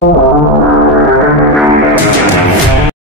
了。